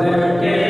there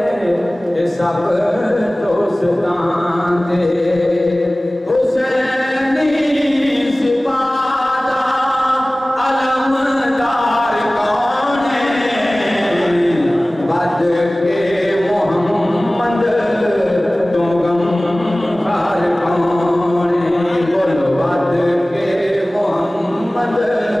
ਵੱਧ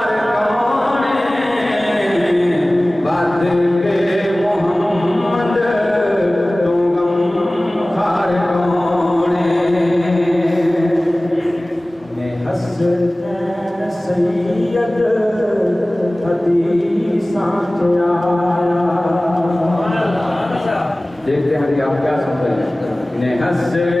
ね。発生